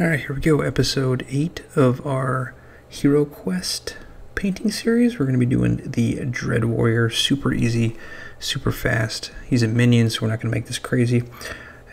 Alright, here we go. Episode 8 of our Hero Quest painting series. We're going to be doing the Dread Warrior. Super easy, super fast. He's a minion, so we're not going to make this crazy.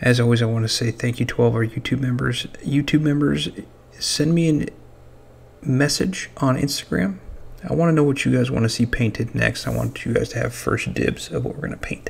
As always, I want to say thank you to all of our YouTube members. YouTube members, send me a message on Instagram. I want to know what you guys want to see painted next. I want you guys to have first dibs of what we're going to paint.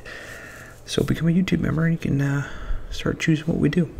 So become a YouTube member and you can uh, start choosing what we do.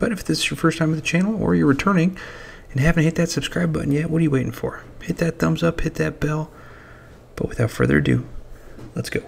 But if this is your first time at the channel or you're returning and haven't hit that subscribe button yet, what are you waiting for? Hit that thumbs up, hit that bell. But without further ado, let's go.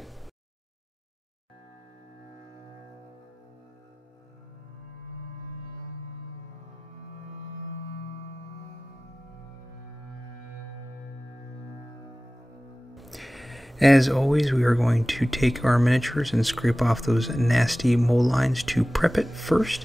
As always, we are going to take our miniatures and scrape off those nasty mold lines to prep it first.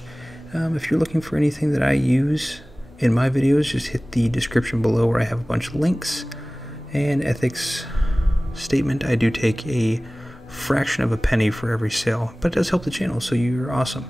Um, if you're looking for anything that I use in my videos, just hit the description below where I have a bunch of links and ethics statement. I do take a fraction of a penny for every sale, but it does help the channel, so you're awesome.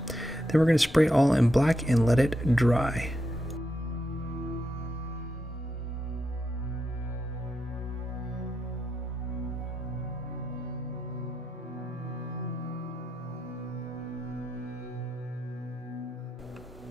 Then we're going to spray all in black and let it dry.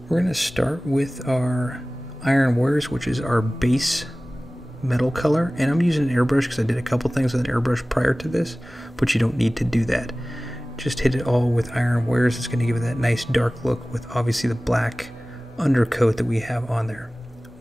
We're going to start with our Iron Warriors, which is our base metal color. And I'm using an airbrush because I did a couple things with an airbrush prior to this, but you don't need to do that. Just hit it all with Iron Warriors. It's going to give it that nice dark look with obviously the black undercoat that we have on there.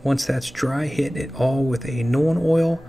Once that's dry, hit it all with a Nuln oil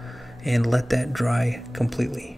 and let that dry completely.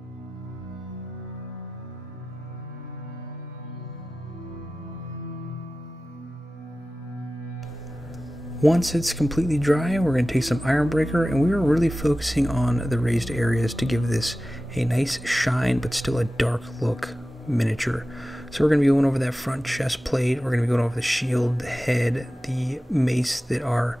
Once it's completely dry, we're going to take some Ironbreaker, and we are really focusing on the raised areas to give this a nice shine, but still a dark look miniature. So we're going to be going over that front chest plate, we're going to be going over the shield, the head, the mace that our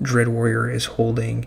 Dread Warrior is holding,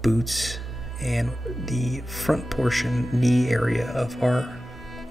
boots, and the front portion, knee area of our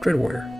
Dread Warrior.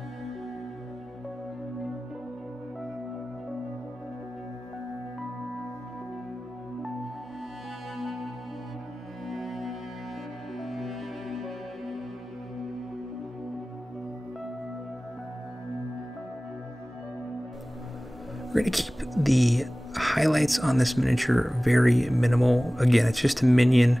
We're going to keep the highlights on this miniature very minimal. Again, it's just a minion.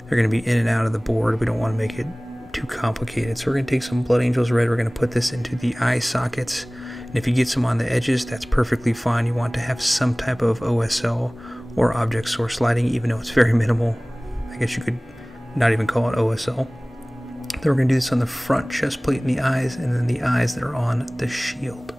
They're going to be in and out of the board. We don't want to make it too complicated. So we're going to take some Blood Angels Red. We're going to put this into the eye sockets. And if you get some on the edges, that's perfectly fine. You want to have some type of OSL or object source lighting, even though it's very minimal. I guess you could not even call it OSL. Then we're going to do this on the front chest plate and the eyes, and then the eyes that are on the shield.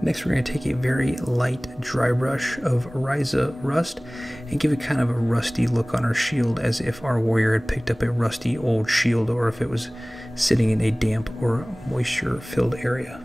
Next we're going to take a very light dry brush of Ryza Rust and give it kind of a rusty look on our shield as if our warrior had picked up a rusty old shield or if it was sitting in a damp or moisture filled area.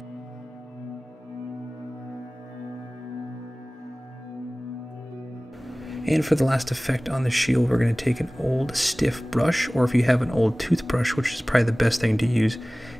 And for the last effect on the shield, we're going to take an old stiff brush, or if you have an old toothbrush, which is probably the best thing to use,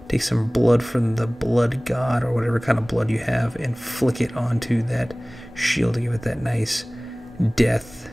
take some blood from the blood god, or whatever kind of blood you have, and flick it onto that shield to give it that nice death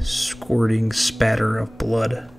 squirting spatter of blood.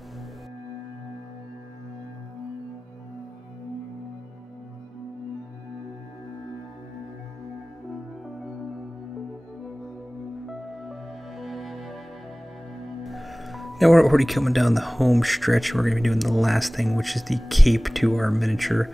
Now we're already coming down the home stretch. We're going to be doing the last thing, which is the cape to our miniature.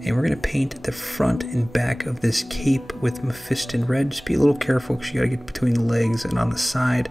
And we're going to paint the front and back of this cape with Mephiston red. Just be a little careful because you got to get between the legs and on the side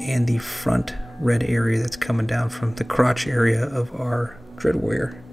and the front red area that's coming down from the crotch area of our Dread Warrior.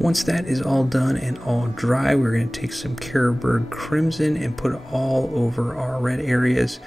Once that is all done and all dry, we're going to take some Carroburg Crimson and put it all over our red areas.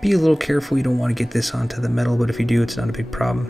Be a little careful, you don't want to get this onto the metal, but if you do, it's not a big problem.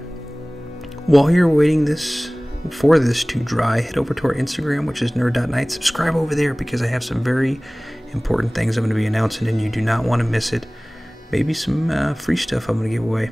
While you're waiting this for this to dry, head over to our Instagram, which is nerd.night. Subscribe over there because I have some very important things I'm going to be announcing, and you do not want to miss it. Maybe some uh, free stuff I'm going to give away.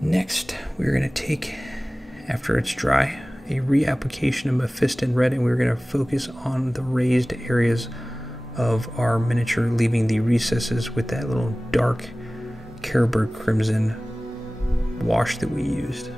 Next, we're going to take after it's dry, a reapplication of Mephiston Red, and we're going to focus on the raised areas of our miniature, leaving the recesses with that little dark Carroburg Crimson wash that we used.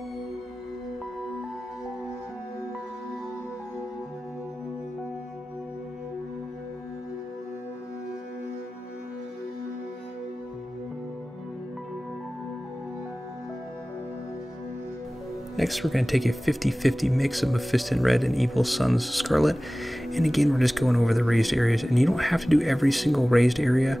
Next, we're going to take a 50-50 mix of Mephiston Red and Evil Sunz Scarlet. And again, we're just going over the raised areas. And you don't have to do every single raised area.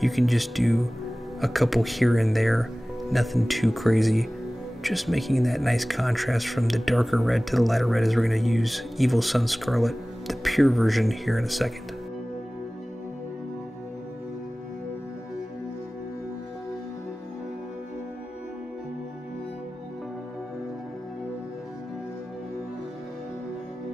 You can just do a couple here and there. Nothing too crazy. Just making that nice contrast from the darker red to the lighter red as we're going to use Evil Sunz Scarlet, the pure version here in a second.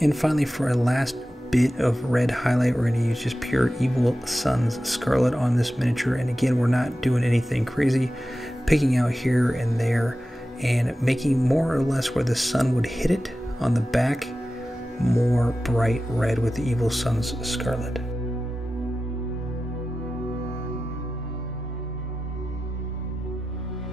And finally, for our last bit of red highlight, we're going to use just pure Evil Sunz Scarlet on this miniature. And again, we're not doing anything crazy, picking out here and there and making more or less where the sun would hit it on the back more bright red with the Evil Sunz Scarlet.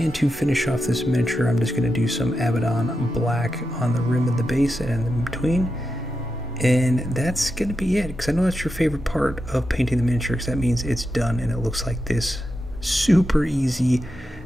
And to finish off this miniature, I'm just going to do some Abaddon black on the rim of the base and in between. And that's going to be it, because I know that's your favorite part of painting the miniature, because that means it's done and it looks like this. Super easy,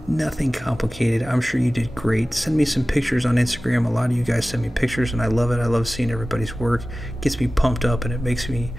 nothing complicated. I'm sure you did great. Send me some pictures on Instagram. A lot of you guys send me pictures, and I love it. I love seeing everybody's work. It gets me pumped up, and it makes me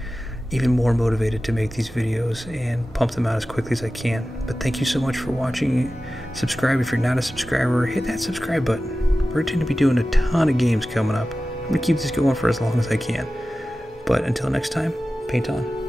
even more motivated to make these videos and pump them out as quickly as I can. But thank you so much for watching. Subscribe if you're not a subscriber. Hit that subscribe button. We're going to be doing a ton of games coming up. I'm going to keep this going for as long as I can. But until next time, paint on.